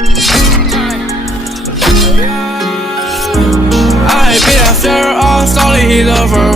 I be after all sorry lover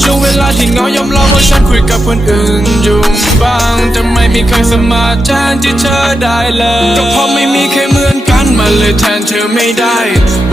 ช่วงเวลาที่เงายอมรับว่าฉันคุยกับคนอื่นอยู่บ้างแต่ไม่มีใครสามารถแทนที่เธอได้เลยก็เพราะไม่มีใครเหมือนกันมันเลยแทนเธอไม่ได้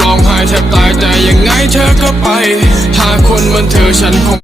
ร้องไห้แทบตายแต่ยังไงเธอก็ไป หาคนเหมือนเธอฉันคง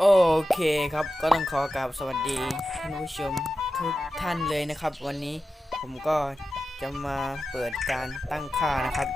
โอเคครับก็ต้องขอกราบสวัสดีท่านผู้ชมทุกท่านเลยนะครับ วันนี้ผมก็ จะมาเปิดการตั้งค่านะครับ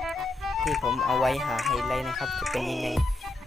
ที่ผมเอาไว้หาไฮไลท์นะครับ จะเป็นยังไง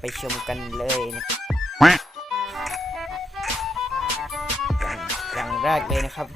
ไปชมกันเลยนะอย่างอย่างแรกเลยนะครับ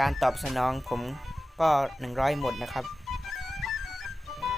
การตอบสนองผมก็ 100 หมดนะครับ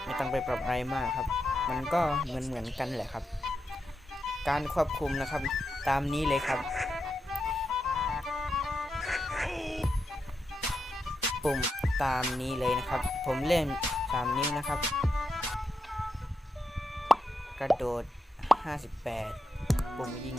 ไม่ต้องไปปรับอะไรมากครับ มันก็เหมือนเหมือนๆกันแหละครับ การควบคุมนะครับ ตามนี้เลยครับ ปุ่มตามนี้เลยนะครับ ผมเล่น 3 นิ้วนะครับ กระโดด 58 ปุ่มยิง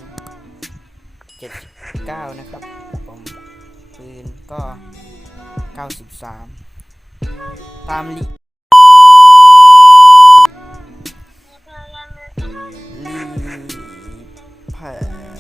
79 นะครับ ปุ่มปืนก็ 93 ตามลิรีเพอ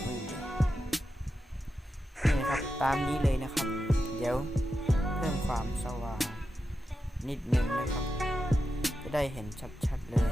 นี่ครับตามนี้เลยนะครับ เดี๋ยว ความสว่างนิดนึงนะครับ จะได้เห็นชัดๆเลย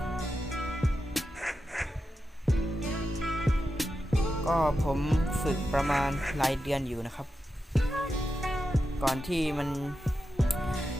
ก็ผมฝึกประมาณรายเดือนอยู่นะครับ ก่อนที่มัน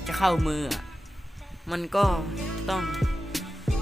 จะเข้ามือ มันก็ต้อง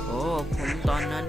โอ้ผมตอนนั้น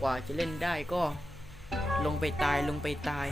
กว่าจะเล่นได้ก็ลงไปตายลงไปตาย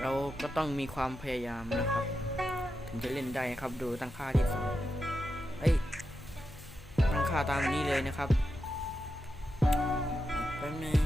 เราก็ต้องมีความพยายามนะครับ ถึงจะเล่นได้ครับดูตั้งค่าที่สองเอ้ย ตั้งค่าตามนี้เลยนะครับแป๊บนึง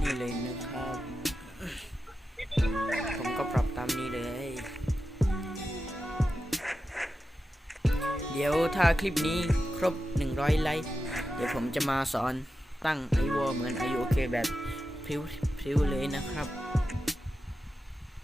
นี่เลยนะครับ ผมก็ปรับตามนี้เลย เดี๋ยวถ้าคลิปนี้ครบ 100 ไลค์ เดี๋ยวผมจะมาสอนตั้งไอวอเหมือนไอโอเคแบบพริ้วพริ้วเลยนะครับ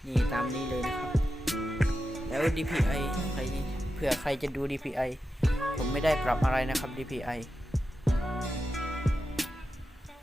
นี่ตามนี้เลยนะครับ แล้ว DPI ใครเผื่อใครจะดู DPI ผมไม่ได้ปรับอะไรนะครับ DPI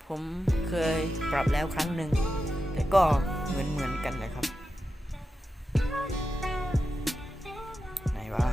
ผมเคยปรับแล้วครั้งหนึ่ง แต่ก็เหมือนเหมือนกันเลยครับไหนวะ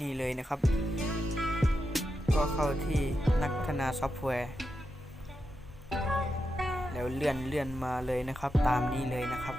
นี่เลยนะครับ ก็เข้าที่นักพัฒนาซอฟต์แวร์ แล้วเลื่อนเลื่อนมาเลยนะครับ ตามนี้เลยนะครับ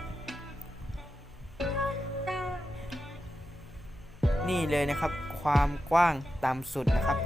นี่เลยนะครับ ความกว้างตามสุดนะครับ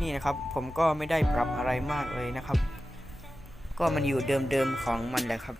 นี่นะครับผมก็ไม่ได้ปรับอะไรมากเลยนะครับ ก็มันอยู่เดิมๆของมันแหละครับ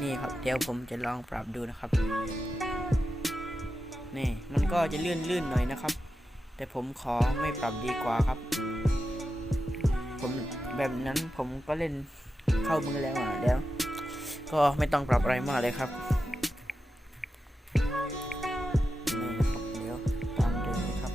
นี่ครับเดี๋ยวผมจะลองปรับดูนะครับนี่มันก็จะเลื่อนๆหน่อยนะครับ แต่ผมขอไม่ปรับดีกว่าครับ แบบนั้นผมก็เล่นเข้ามือแล้วอะแล้ว ก็ไม่ต้องปรับอะไรมากเลยครับนี่นะครับเดี๋ยวตามเดิมเลยครับ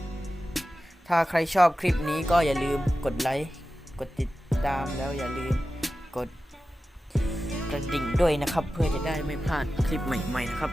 ถ้าใครชอบคลิปนี้ก็อย่าลืมกดไลค์กดติดตามแล้วอย่าลืมกดกระดิ่งด้วยนะครับ เพื่อจะได้ไม่พลาดคลิปใหม่ ๆ นะครับ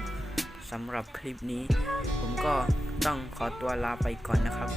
สำหรับคลิปนี้ ผมก็ต้องขอตัวลาไปก่อนนะครับ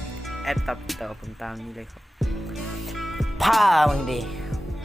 แอดตับต่อผมตามนี้เลยครับ ผ้ามึงดี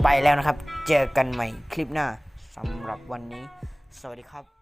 ไปแล้วนะครับ เจอกันใหม่คลิปหน้าสำหรับวันนี้ สวัสดีครับ